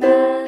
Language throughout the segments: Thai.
my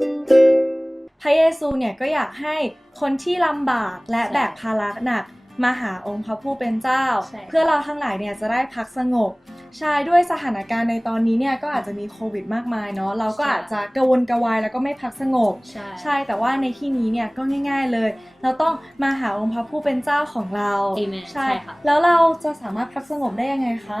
ซูเนี่ยก็อยากให้คนที่ลำบากและใช่แบกภาระหนักมาหาองค์พระผู้เป็นเจ้าใช่เพื่อเราทั้งหลายเนี่ยจะได้พักสงบใช่ด้วยสถานการณ์ในตอนนี้เนี่ยก็อาจจะมีโควิดมากมายเนาะเราก็อาจจะกระวนกระวายแล้วก็ไม่พักสงบใช่ใช่แต่ว่าในที่นี้เนี่ยก็ง่าย ๆเลย เราต้องมาหาองค์พระผู้เป็นเจ้าของเรา Amen ใช่ใช่ค่ะแล้วเราจะสามารถพักสงบได้ยังไงคะ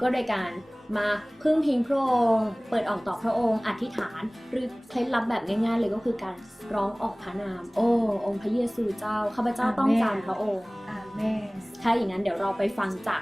ก็โดยการ มาพึ่งพิงพระองค์ เปิดออกต่อพระองค์ อธิษฐาน หรือเคล็ดลับแบบง่ายๆเลยก็คือการร้องออกพระนาม โอ้องค์พระเยซูเจ้าข้าพเจ้าต้องการพระองค์อาเมนถ้าอย่างนั้นเดี๋ยวเราไปฟังจาก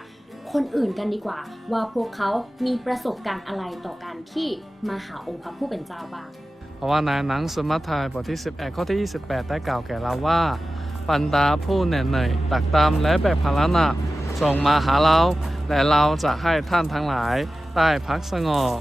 คนอื่นกันดีกว่า ว่าพวกเขามีประสบการณ์อะไรต่อการที่มาหาองค์พระผู้เป็นเจ้าบ้าง เพราะว่าในหนังสมัทธายบทที่ 11 ข้อที่ 28 ได้กล่าวแก่เราว่าบรรดาผู้เหนื่อยเหนื่อยตักตามและแบกภาระหนักจงมาหาเรา และเราจะให้ท่านทั้งหลายได้พักสงบ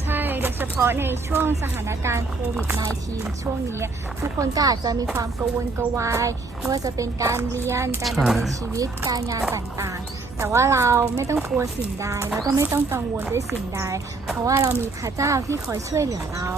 ใช่โดยเฉพาะในช่วงสถานการณ์โควิด -19 ช่วงนี้ ทุกคนก็อาจจะมีความกังวลกระวายไม่ว่าจะเป็นการเรียนการดำเนินชีวิตการงานต่างๆ แต่ว่าเราไม่ต้องกลัวสิ่งใดแล้วก็ไม่ต้องกังวลด้วยสิ่งใด เพราะว่าเรามีพระเจ้าที่คอยช่วยเหลือเรา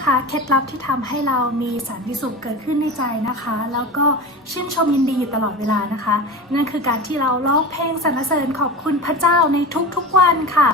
นะคะเคล็ดลับที่ทำให้เรามีสันติสุขเกิดขึ้นในใจนะคะ แล้วก็ชื่นชมยินดีอยู่ตลอดเวลานะคะ นั่นคือการที่เราร้องเพลงสรรเสริญขอบคุณพระเจ้าในทุกๆวันค่ะ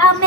อาเม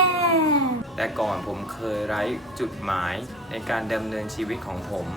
นแต่ก่อนผมเคยไร้จุดหมายในการดำเนินชีวิตของผม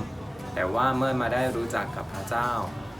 แต่ว่าเมื่อมาได้รู้จักกับพระเจ้า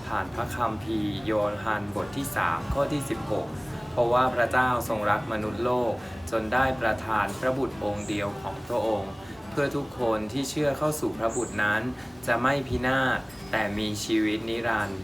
ผ่านพระคัมภีร์โยฮันบทที่ 3 ข้อที่ 16 เพราะว่าพระเจ้าทรงรักมนุษย์โลก จนได้ประทานพระบุตรองค์เดียวของพระองค์ พื่อทุกคนที่เชื่อเข้าสู่พระบุตรนั้น จะไม่พินาศแต่มีชีวิตนิรันดร์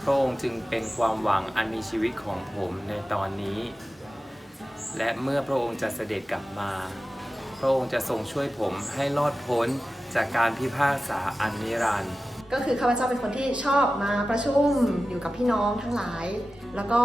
พระองค์จึงเป็นความหวังอันมีชีวิตของผมในตอนนี้ และเมื่อพระองค์จะเสด็จกลับมา พระองค์จะทรงช่วยผมให้รอดพ้นจากการพิพากษาอันนิรันดร์ก็คือข้าพเจ้าเป็นคนที่ชอบมาประชุมอยู่กับพี่น้องทั้งหลาย แล้วก็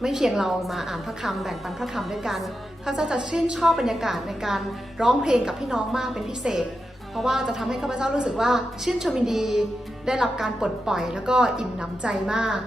ไม่เพียงเรามาอ่านพระคำแบ่งปันพระคำด้วยกันข้าพเจ้าจะชื่นชอบบรรยากาศในการร้องเพลงกับพี่น้องมากเป็นพิเศษ เพราะว่าจะทำให้ข้าพเจ้ารู้สึกว่าชื่นชมินดี ได้รับการปลดปล่อย แล้วก็อิ่มหนำใจมาก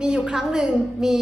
มีอยู่ครั้งหนึ่งมี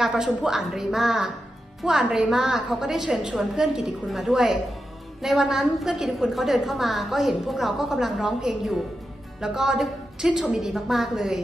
การประชุมผู้อ่านเรมาผู้อ่านเรมาเขาก็ได้เชิญชวนเพื่อนกิติคุณมาด้วย ในวันนั้นเพื่อนกิติคุณเขาเดินเข้ามาก็เห็นพวกเราก็กำลังร้องเพลงอยู่ แล้วก็ชื่นชมดีมากๆเลย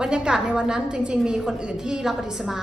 บรรยากาศในวันนั้นจริง ๆ มีคนอื่นที่รับปฏิสมา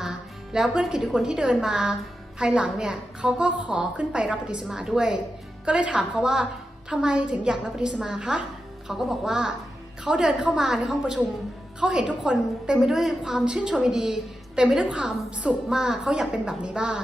แล้วเพื่อนกิติคุณที่เดินมาภายหลังเนี่ยเขาก็ขอขึ้นไปรับปฏิสมาด้วย ก็เลยถามเขาว่าทำไมถึงอยากรับปฏิสมาคะเขาก็บอกว่าเขาเดินเข้ามาในห้องประชุมเขาเห็นทุกคนเต็มไปด้วยความชื่นชมยินดีเต็มไปด้วยความสุขมากเขาอยากเป็นแบบนี้บ้าง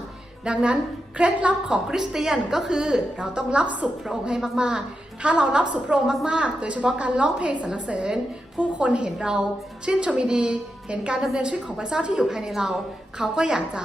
ดังนั้นเคล็ดลับของคริสเตียนก็คือเราต้องรับสุขพระองค์ให้มากๆ ถ้าเรารับสุขพระองค์มากๆ โดยเฉพาะการร้องเพลงสรรเสริญ ผู้คนเห็นเราชื่นชมดีเห็นการดำเนินชีวิตของพระเจ้าที่อยู่ภายในเรา เขาก็อยากจะ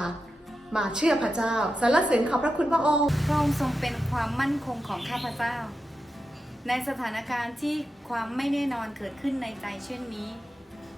มาเชื่อพระเจ้าสรรเสริญขอบพระคุณพระองค์พระองค์ทรงเป็นความมั่นคงของข้าพเจ้า ในสถานการณ์ที่ความไม่แน่นอนเกิดขึ้นในใจเช่นนี้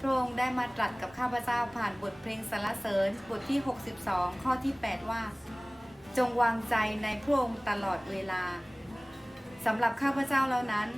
พระองค์ได้มาตรัสกับข้าพเจ้าผ่านบทเพลงสรรเสริญบทที่ 62 ข้อที่ 8 ว่า จงวางใจในพระองค์ตลอดเวลาสำหรับข้าพเจ้าแล้วนั้น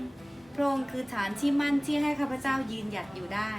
พระองค์คือฐานที่มั่นที่ให้ข้าพเจ้ายืนหยัดอยู่ได้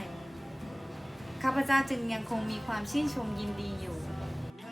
ข้าพเจ้าจึงยังคงมีความชื่นชมยินดีอยู่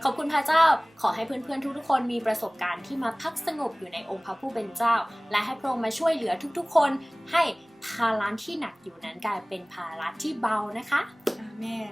ขอบคุณพระเจ้า ขอให้เพื่อนๆ ทุกๆ คนมีประสบการณ์ที่มาพักสงบอยู่ในองค์พระผู้เป็นเจ้า และให้พระองค์มาช่วยเหลือทุกๆ คนให้ภาระที่หนักอยู่นั้นกลายเป็นภาระที่เบานะคะอาเมน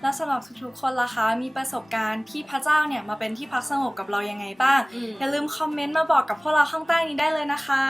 แล้วสำหรับทุกๆ คนล่ะคะ มีประสบการณ์ที่พระเจ้าเนี่ยมาเป็นที่พักสงบกับเรายังไงบ้าง อย่าลืมคอมเมนต์มาบอกกับพวกเราข้างใต้นี้ได้เลยนะคะ